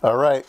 All right.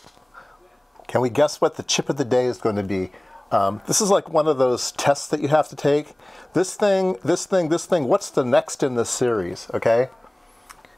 Can we guess what the chip of the day is going to be? Um, this is like one of those tests that you have to take. This thing, this thing, this thing, what's the next in this series, okay?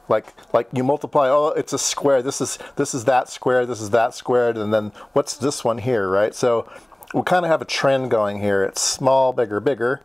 Like, like you multiply, oh, it's a square, this is, this is that square, this is that squared, and then what's this one here, right? So we kind of have a trend going here. It's small, bigger, bigger.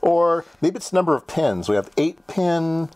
Or maybe it's number of pins. We have 8 pin,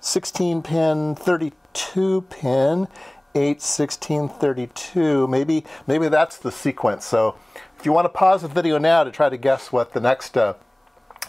16 pin, 32 pin, 8, 16, 32. Maybe, maybe that's the sequence. So if you want to pause the video now to try to guess what the next, uh,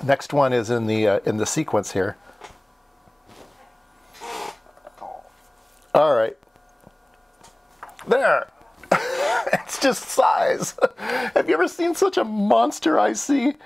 next one is in the, uh, in the sequence here. All right. There. it's just size. Have you ever seen such a monster IC?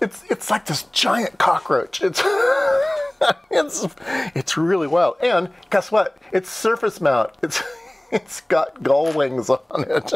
It's it's like this giant cockroach. It's it's it's really wild. And guess what? It's surface mount. It's it's got gull wings on it.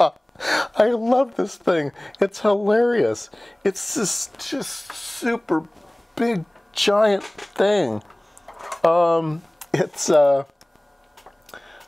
I love this thing. It's hilarious. It's this just super big giant thing. Um, it's uh,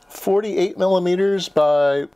48 millimeters by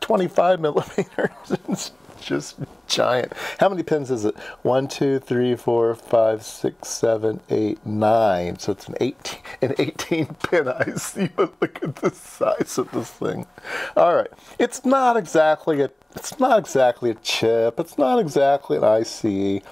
25 millimeters. it's just giant. How many pins is it? One, two, three, four, five, six, seven, eight, nine. So it's an 18, an 18 pin IC, but look at the size of this thing. All right. It's not exactly a, it's not exactly a chip. It's not exactly an IC.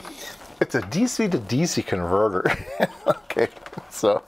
It's a DC to DC converter. okay. So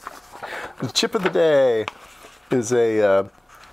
the chip of the day is a uh,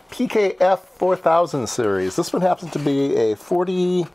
PKF 4000 series. This one happens to be a 40,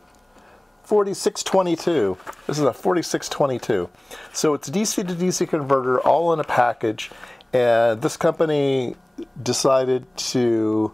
4622. This is a 4622. So it's DC to DC converter all in a package. And this company decided to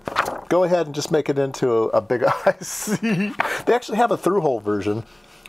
go ahead and just make it into a, a big IC. they actually have a through-hole version,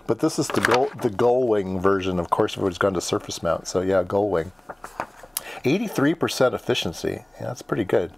but this is the gull, the gull wing version, of course, if it was gone to surface mount. So yeah, gull wing. 83% efficiency. Yeah, that's pretty good.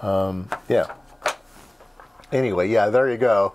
Um, yeah. Anyway, yeah, there you go.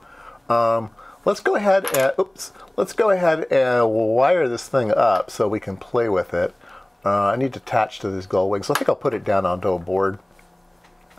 Um, let's go ahead and oops. Let's go ahead and wire this thing up so we can play with it. Uh, I need to attach to these gull wings. So I think I'll put it down onto a board.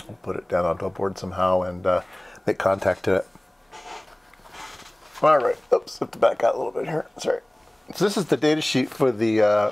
I'll put it down onto a board somehow and uh, make contact to it. All right. Oops. Have to back out a little bit here. Sorry. So this is the data sheet for the uh,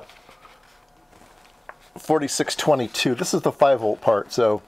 4622. This is the 5 volt part. So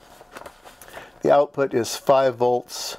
the output is 5 volts,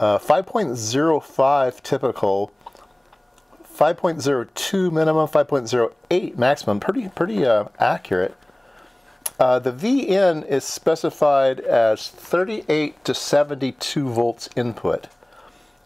uh, 5.05 typical, 5.02 minimum, 5.08 maximum. Pretty, pretty uh, accurate. Uh, the VN is specified as 38 to 72 volts input,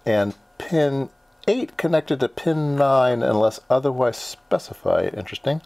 and pin 8 connected to pin 9 unless otherwise specified. Interesting.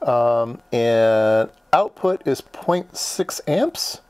Um, and output is 0.6 amps.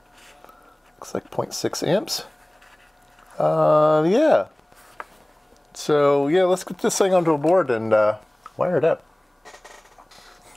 Looks like 0.6 amps. Uh, yeah. So yeah, let's get this thing onto a board and uh, wire it up.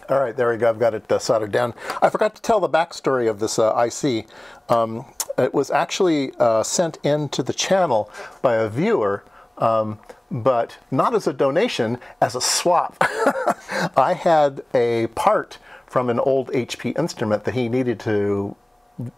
All right, there we go. I've got it uh, soldered down. I forgot to tell the backstory of this uh, IC. Um, it was actually uh, sent into the channel by a viewer, um, but not as a donation, as a swap. I had a part from an old HP instrument that he needed to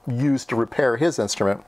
use to repair his instrument.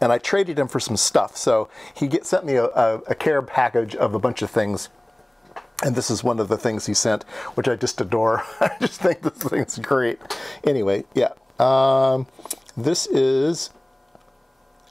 And I traded him for some stuff. So he get, sent me a, a, a care package of a bunch of things. And this is one of the things he sent, which I just adore. I just think this thing's great. Anyway, yeah. Um, this is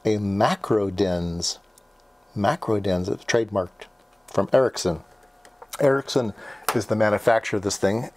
a Macrodens. Macrodens, it's trademarked from Ericsson. Ericsson is the manufacturer of this thing.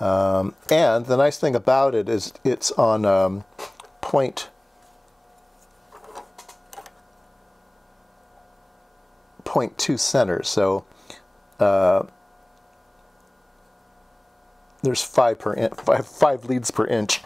Um, and the nice thing about it is it's on um, point, point two center. So uh, there's five per in, five, five leads per inch.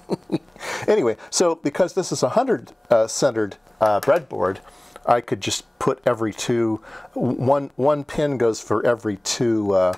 anyway, so because this is a hundred uh, centered uh, breadboard, I could just put every two, one, one pin goes for every two uh,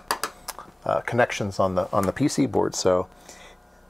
uh, connections on the on the PC board, so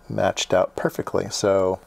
matched out perfectly. So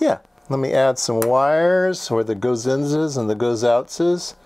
yeah, let me add some wires where the goes ins and the goes outs.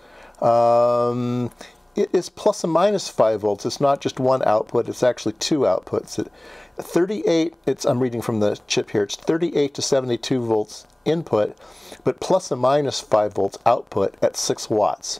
Um, it is plus and minus 5 volts. It's not just one output, it's actually two outputs. It, 38, it's I'm reading from the chip here, it's 38 to 72 volts input, but plus or minus 5 volts output at 6 watts.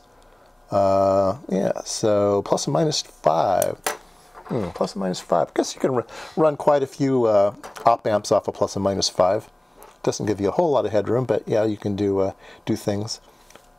Uh, yeah, so plus or minus 5. Hmm, plus or minus 5. I guess you can run quite a few uh, op amps off of plus or minus 5. Doesn't give you a whole lot of headroom, but yeah, you can do uh, do things.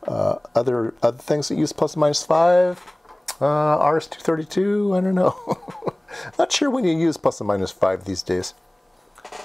Uh, other other things that use and minus 5, uh, RS-232, I don't know. Not sure when you use and minus 5 these days.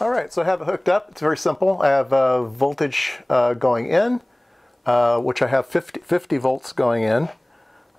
All right, so I have it hooked up. It's very simple. I have uh, voltage uh, going in, uh, which I have 50, 50 volts going in.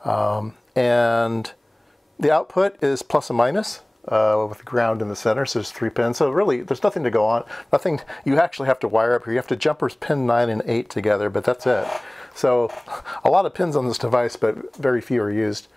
Um, and the output is and minus uh, with ground in the center, so there's three pins. So really, there's nothing to go on. Nothing, you actually have to wire up here. You have to jumpers pin 9 and 8 together, but that's it. So a lot of pins on this device, but very few are used.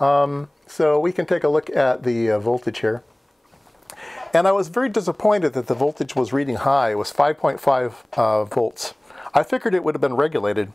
Um, so we can take a look at the uh, voltage here. And I was very disappointed that the voltage was reading high. It was 5.5 uh, volts. I figured it would have been regulated,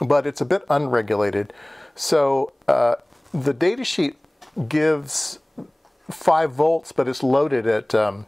but it's a bit unregulated. So uh, the datasheet gives 5 volts, but it's loaded at um,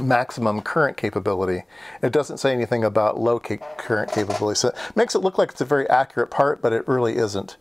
maximum current capability. It doesn't say anything about low current capability. So it makes it look like it's a very accurate part, but it really isn't.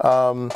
Um,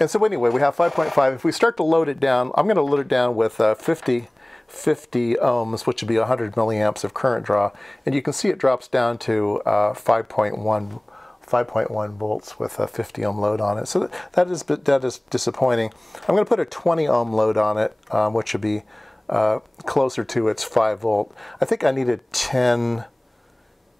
and so anyway, we have 5.5. If we start to load it down, I'm going to load it down with uh, 50, 50 ohms, which would be 100 milliamps of current draw. And you can see it drops down to uh, 5.1 5.1 volts with a 50 ohm load on it. So that is that is disappointing. I'm going to put a 20 ohm load on it, um, which would be uh, closer to its 5 volt. I think I needed 10,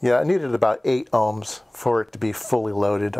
yeah, I needed about 8 ohms for it to be fully loaded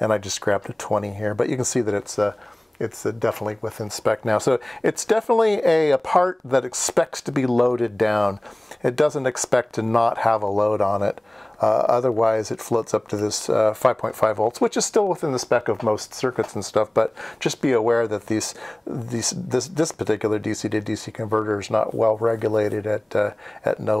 and I just grabbed a 20 here. But you can see that it's uh, it's uh, definitely within spec now. So it's definitely a, a, part that expects to be loaded down. It doesn't expect to not have a load on it. Uh, otherwise, it floats up to this 5.5 uh, volts, which is still within the spec of most circuits and stuff. But just be aware that these, these this, this particular DC to DC converter is not well regulated at, uh, at no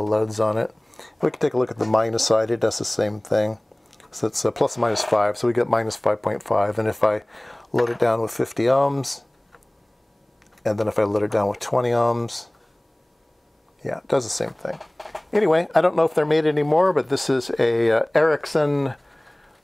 loads on it. We can take a look at the minus side. It does the same thing. So it's a plus or minus 5, so we get minus 5.5. And if I load it down with 50 ohms, and then if I load it down with 20 ohms, yeah, it does the same thing. Anyway, I don't know if they're made anymore, but this is a uh, Ericsson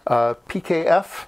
uh, PKF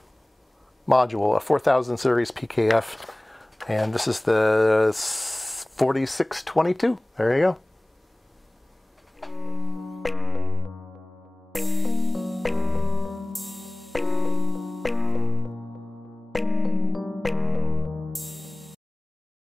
module, a 4000 series PKF. And this is the 4622. There you go.